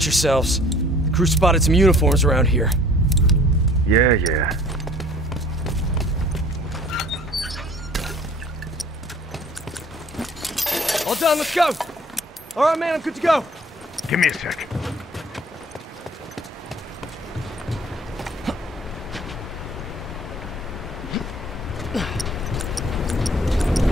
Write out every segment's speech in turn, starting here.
Watch yourselves. The crew spotted some uniforms around here. Yeah, yeah. All done, let's go! Alright, man, I'm good to go. Give me a sec.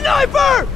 Sniper!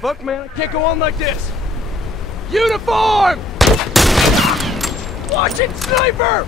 Fuck, man, I can't go on like this. Uniform! Watch it, sniper!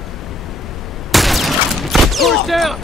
Force down!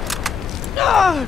Ah!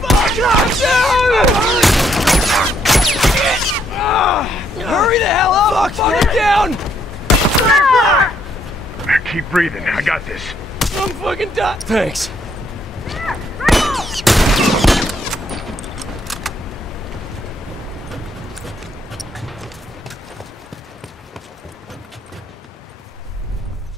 Fuck, down! Ah! Hurry the hell up! Fuck, it down! Keep breathing. I got this. I'm fucking done. Thanks.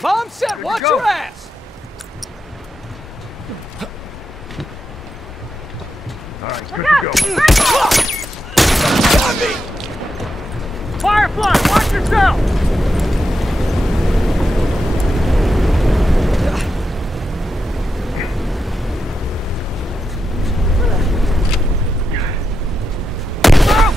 Bomb set, watch go. your ass! All right, good to go. Got me! Firefly, watch!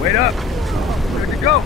Wait up. Good to go.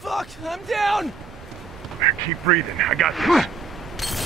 Fuck, I'm down! Keep breathing. I got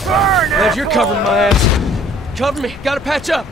this. Glad you're covering my ass. Cover me, gotta patch up.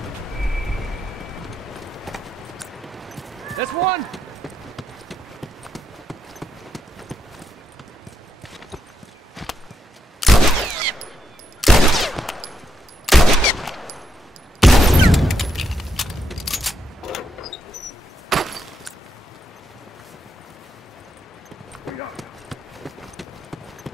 That's one.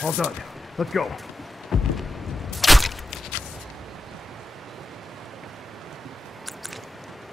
All done. Let's go.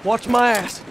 Watch my ass.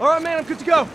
All right, man, I'm good to go.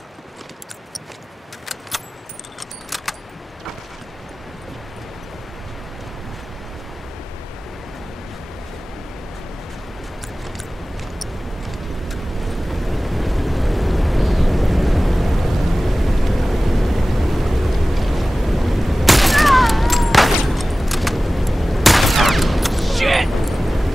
Shit!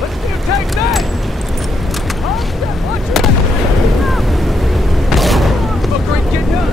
Let's do take that! Offset, watch your Fuck, great, get down!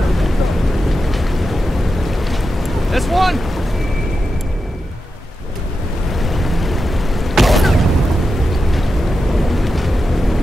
That's one!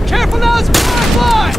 Careful now, it's a firefly!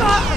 Ah!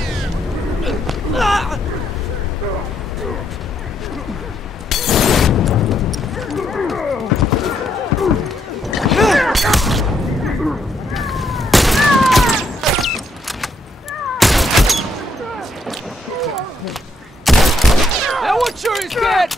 Sure is dead!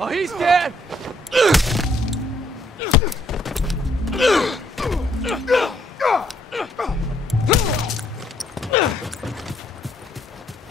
Oh, he's dead!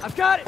I've got it!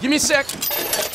Give me a sec.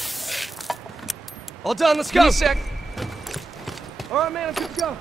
All done, let's go. Give me a sec. All right, man, I'm good to go.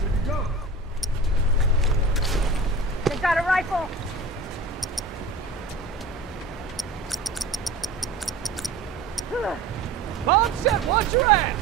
Good to go. got a rifle. Bomb set, watch your ass!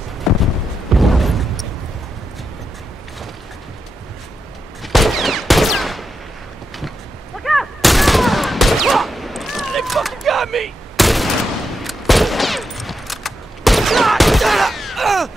Look out! They fucking got me! Ah, ah,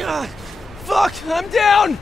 ah, Fuck, I'm down!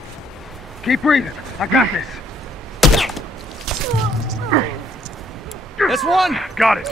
Keep breathing. I got this. That's one! Got it.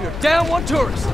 You're down one tourist!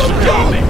I'm coming!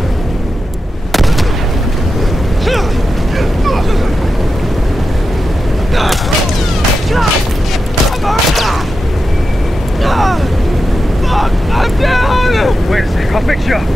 Fuck, I'm down! Wait a sec. I'll fix you up.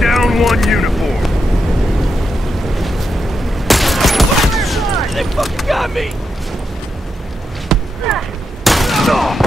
Down one uniform. They fucking got me! Fuck.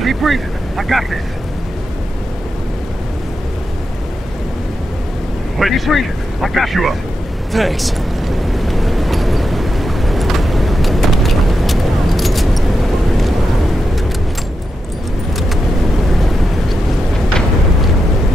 I'm. Keep breathing. I got this. Wait Keep breathing. I got you up. Thanks.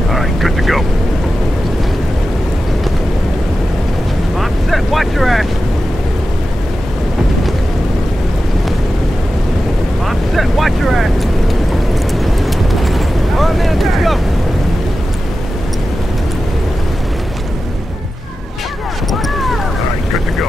All right, good to go. I'm set. Watch your ass. I'm set. Watch your ass. All right, man, let's go. All right, good to go.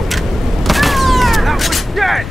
That one's dead.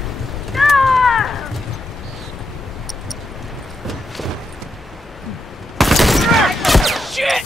Ah! Shit!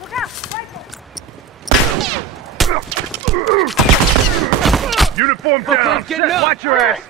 Look out! Rifle! Uniform Okay, down. getting up. Watch your ass.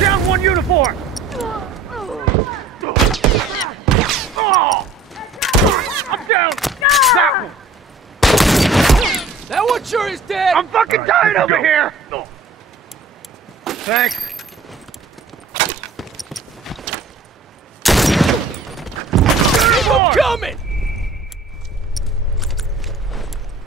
Down one uniform. Oh! I'm down. That one. That one sure is dead! I'm fucking All right, dying good over go. here. Thanks. Keep 'em coming!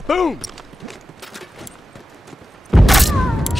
Boom!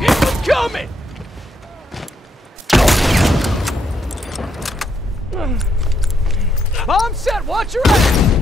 'Em coming! Bomb set, watch your ass!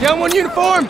Down one uniform!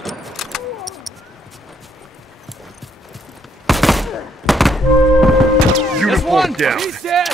Uniform one! down. Oh, he's dead!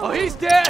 Oh, he's dead!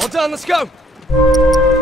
All done, let's go!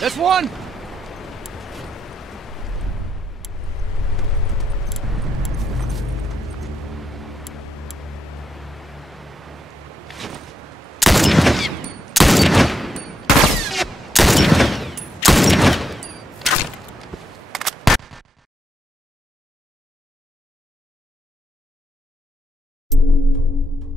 That's one!